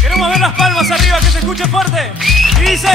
Queremos ver las palmas arriba, que se escuche fuerte. Y dice,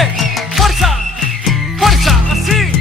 fuerza, fuerza, así.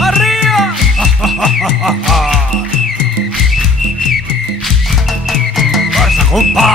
Arriba. ¡Fuerza, compa!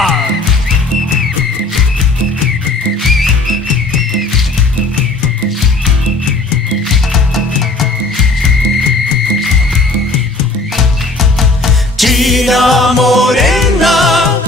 China morena,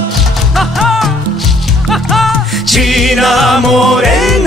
China morena,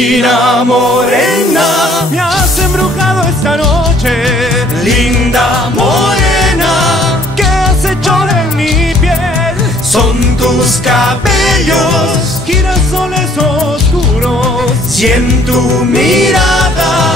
China morena, Me has embrujado esta noche. linda morena, ¿Qué has hecho en mi piel? son tus cabellos, Girasoles oscuros. si en tu mirada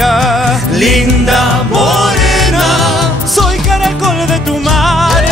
playa. linda morena, Soy caracol de tu mar.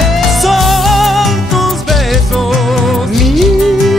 Son tus besos Mi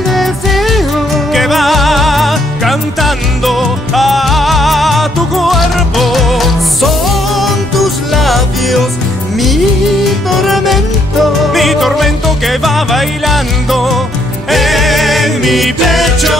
deseo que va cantando a tu cuerpo. son tus labios, mi tormento. Mi tormento que va bailando en mi pecho.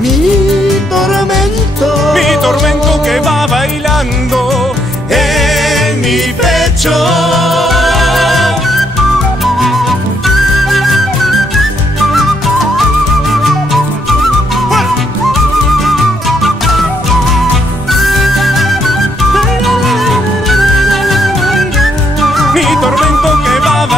Mi tormento. Mi tormento que va bailando en mi pecho.